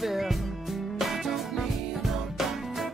them. I don't need no doctor.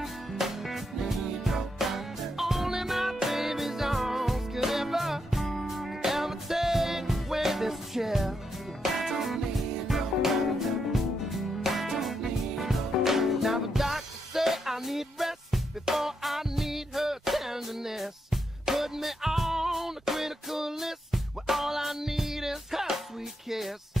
Now the doctor say I need rest before I need her tenderness. Put me on the critical list all I need is her sweet kiss.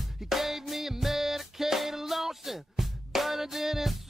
Didn't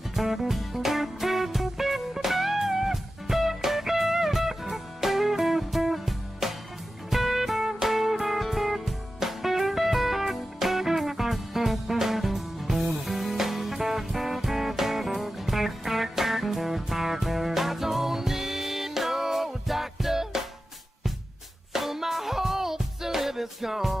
gone.